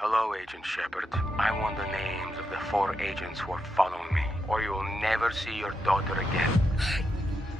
Hello, Agent Shepherd. I want the names of the four agents who are following me, or you will never see your daughter again.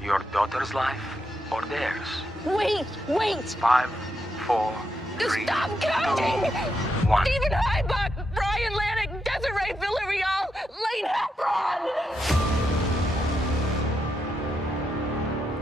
Your daughter's life or theirs? Wait, wait! Five, four, Just three, stop counting! two, one. Stephen Heibuck,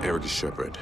Erica Shepherd,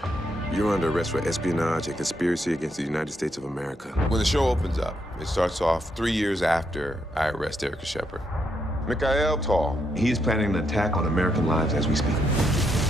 you're under arrest for espionage and conspiracy against the United States of America. When the show opens up, it starts off three years after I arrest Erica Shepherd. Mikhail Tal. He's planning an attack on American lives as we speak.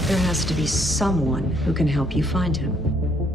There has to be someone who can help you find him.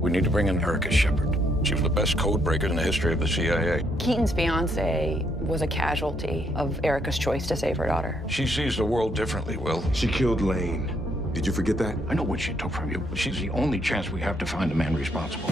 We need to bring in Erica Shepard. She was the best code breaker in the history of the CIA. Keaton's fiance was a casualty of Erica's choice to save her daughter. She sees the world differently, Will. She killed Lane. Did you forget that? I know what she took from you. She's the only chance we have to find the man responsible.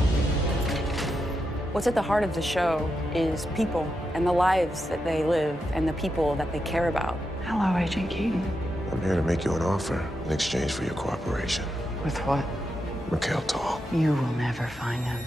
What's at the heart of the show is people and the lives that they live and the people that they care about. Hello, Agent Keaton. I'm here to make you an offer in exchange for your cooperation. With what? Mikhail Tal. You will never find him.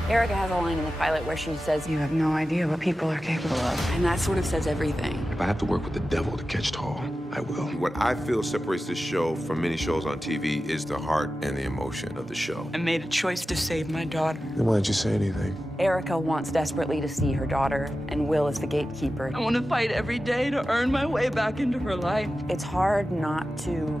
Erica has a line in the pilot where she says, You have no idea what people are capable of. and that sort of says everything. If I have to work with the devil to catch Tal, I will. What I feel separates this show from many shows on TV is the heart and the emotion of the show. I made a choice to save my daughter. Then why didn't you say anything? Erica wants desperately to see her daughter, and Will is the gatekeeper. I want to fight every day to earn my way back into her life. It's hard not to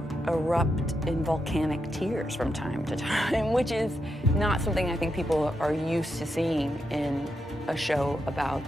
erupt in volcanic tears from time to time, which is not something I think people are used to seeing in a show about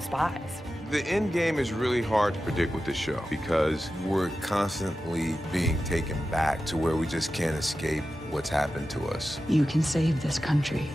spies. The end game is really hard to predict with this show because we're constantly being taken back to where we just can't escape what's happened to us. You can save this country,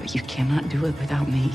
but you cannot do it without me.